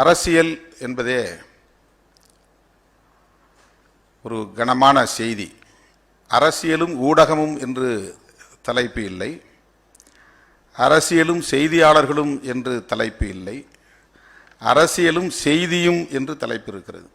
அரசியல் என்பதே ஒரு கனமான செய்தி. அரசியலும் ஊடகமும் என்று தலைப்பு இல்லை. அரசியலும் செய்தியாளர்களும் என்று தலைப்பு இல்லை. அரசியலும் செய்தியும் என்று தலைப்பு இருக்கிறது.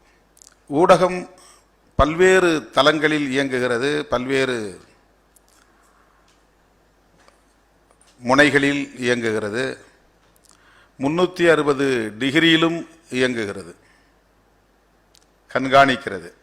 ஊடகம் பல்வேறு தளங்களில் இயங்குகிறது. பல்வேறு முனைகளில் இயங்குகிறது. முன்னூற்றி அறுபது டிகிரியிலும் இயங்குகிறது. கண்காணிக்கிறது.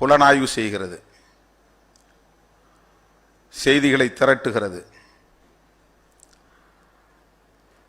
புலனாய்வு செய்கிறது. செய்திகளை திரட்டுகிறது.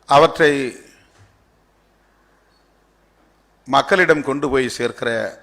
அவற்றை மக்களிடம் கொண்டு போய் சேர்க்கிற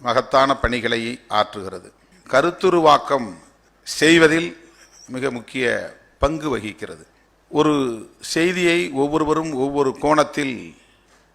மகத்தான பணிகளை ஆற்றுகிறது. கருத்துருவாக்கம் செய்வதில் மிக முக்கிய பங்கு வகிக்கிறது. ஒரு செய்தியை ஒவ்வொருவரும் ஒவ்வொரு கோணத்தில்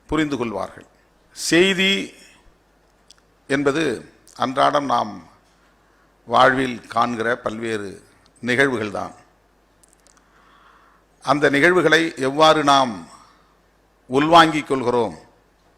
புரிந்து கொள்வார்கள். செய்தி என்பது அன்றாடம் நாம் வாழ்வில் காண்கிற பல்வேறு நிகழ்வுகள் தான் அந்த நிகழ்வுகளை எவ்வாறு நாம் உள்வாங்கிக் கொள்கிறோம்?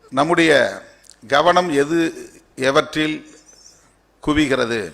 நம்முடைய கவனம் எது எவற்றில் குவிகிறது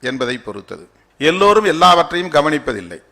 என்பதை பொறுத்தது. எல்லோரும் எல்லாவற்றையும் கவனிப்பதில்லை.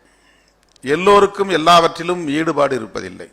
எல்லோருக்கும் எல்லாவற்றிலும் ஈடுபாடு இருப்பதில்லை.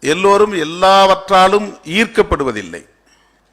எல்லோரும் எல்லாவற்றாலும் ஈர்க்கப்படுவதில்லை.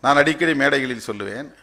நான் அடிக்கடி மேடைகளில் சொல்லுவேன்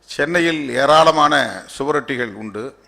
சென்னையில் ஏராளமான சுவரொட்டிகள் உண்டு.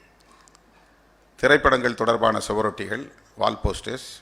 திரைப்படங்கள் தொடர்பான சுவரொட்டிகள் வால் போஸ்டர்ஸ்.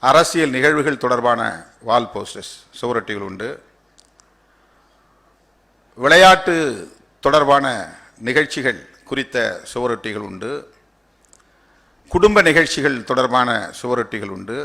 அரசியல் நிகழ்வுகள் தொடர்பான வால் போஸ்டர்ஸ் சுவரொட்டிகள் உண்டு. விளையாட்டு தொடர்பான நிகழ்ச்சிகள் குறித்த சுவரொட்டிகள் உண்டு. குடும்ப நிகழ்ச்சிகள் தொடர்பான சுவரொட்டிகள் உண்டு.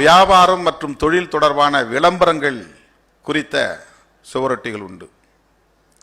வியாபாரம் மற்றும் தொழில் தொடர்பான விளம்பரங்கள் குறித்த சுவரொட்டிகள் உண்டு.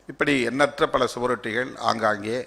இப்படி எண்ணற்ற பல சுவரொட்டிகள் ஆங்காங்கே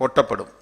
ஒட்டப்படும்.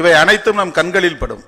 இவை அனைத்தும் நம் கண்களில் படும்.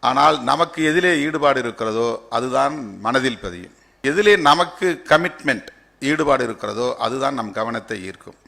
ஆனால் நமக்கு எதிலே ஈடுபாடு இருக்கிறதோ அதுதான் மனதில் பதியும். எதிலே நமக்கு கமிட்மெண்ட் ஈடுபாடு இருக்கிறதோ அதுதான் நம் கவனத்தை ஈர்க்கும்.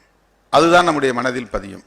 அதுதான் நம்முடைய மனதில் பதியும்.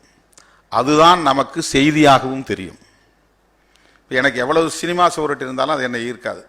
அதுதான் நமக்கு செய்தியாகவும் தெரியும். எனக்கு எவ்வளவு சினிமா சுவரொட்டி இருந்தாலும் அது என்னை ஈர்க்காது.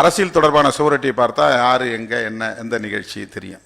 அரசியல் தொடர்பான சுவரட்டியை பார்த்தா யார் எங்கே என்ன எந்த நிகழ்ச்சி தெரியும்.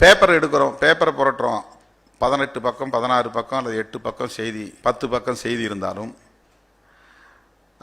பேப்பர் எடுக்கிறோம் பேப்பரை புரட்டுறோம். பதினெட்டு பக்கம் பதினாறு பக்கம் அல்லது எட்டு பக்கம் செய்தி பத்து பக்கம் செய்தி இருந்தாலும்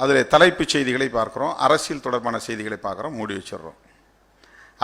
அதில் தலைப்புச் செய்திகளை பார்க்குறோம் அரசியல் தொடர்பான செய்திகளை பார்க்குறோம் மூடி வச்சிடுறோம்.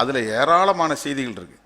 அதில் ஏராளமான செய்திகள் இருக்குது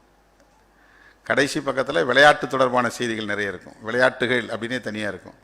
கடைசி பக்கத்தில் விளையாட்டு தொடர்பான செய்திகள் நிறைய இருக்கும். விளையாட்டுகள் அப்படின்னே தனியாக இருக்கும்.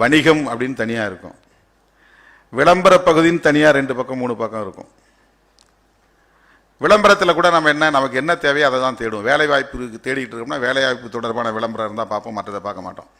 வணிகம் அப்படின்னு தனியாக இருக்கும். விளம்பர பகுதின்னு தனியாக ரெண்டு பக்கம் மூணு பக்கம் இருக்கும். விளம்பரத்தில் கூட நம்ம என்ன நமக்கு என்ன தேவையோ அதை தான் தேடுவோம். வேலைவாய்ப்பு தேடிக்கிட்டு இருக்கோம்னா வேலை வாய்ப்பு தொடர்பான விளம்பரம் இருந்தால் பார்ப்போம் மற்றதை பார்க்க மாட்டோம்.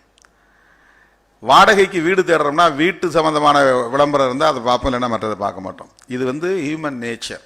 வாடகைக்கு வீடு தேடுறோம்னா வீட்டு சம்மந்தமான விளம்பரம் இருந்தால் அதை பார்ப்போம் இல்லைன்னா மற்றதை பார்க்க மாட்டோம். இது வந்து ஹியூமன் நேச்சர்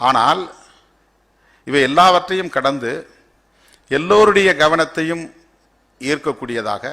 ஆனால் இவை எல்லாவற்றையும் கடந்து எல்லோருடைய கவனத்தையும் ஈர்க்கக்கூடியதாக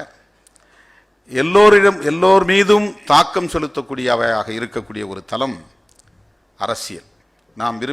எல்லோரிடம் எல்லோர் மீதும் தாக்கம் செலுத்தக்கூடியவையாக இருக்கக்கூடிய ஒரு தலம் அரசியல். நாம் விரும்ப